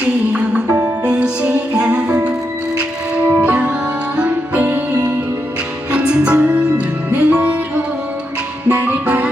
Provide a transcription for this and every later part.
지 오랜 시간. 별빛 한참 두 눈으로 나를 봐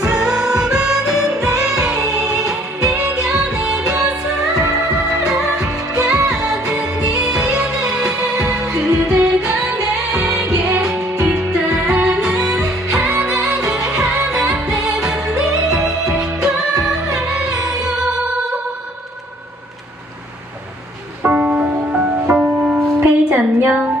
안녕.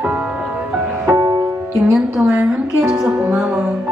6년 동안 함께 해줘서 고마워.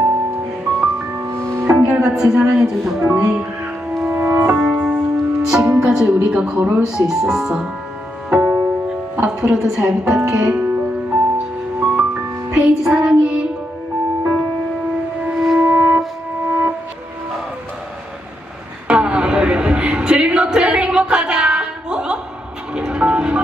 한결같이 사랑해준 덕분에 지금까지 우리가 걸어올 수 있었어. 앞으로도 잘 부탁해. 페이지 사랑해. 드림노트 행복하자. 어?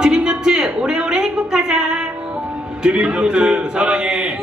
드림노트 오래오래 행복하자. 드림노트 사랑해.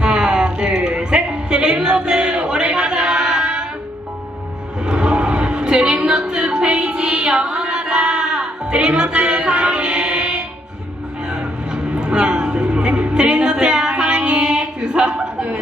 하나, 둘, 셋. 드림노트 오래 가자. 드림노트 페이지 영원하자. 드림노트 사랑해. 하나, 둘, 셋. 드림노트야 사랑해. 둘,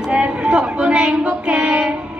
셋. 덕분에 행복해.